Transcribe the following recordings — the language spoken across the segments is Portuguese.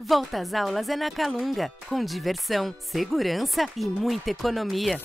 Volta às aulas é na Calunga, com diversão, segurança e muita economia.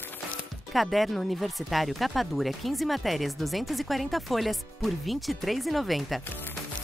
Caderno Universitário Capa Dura 15 matérias 240 folhas por R$ 23,90.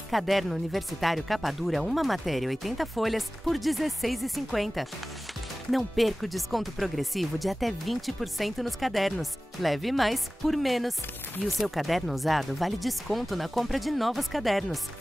Caderno Universitário Capa Dura uma matéria 80 folhas por R$ 16,50. Não perca o desconto progressivo de até 20% nos cadernos. Leve mais por menos. E o seu caderno usado vale desconto na compra de novos cadernos.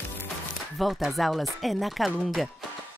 Volta às aulas é na Calunga.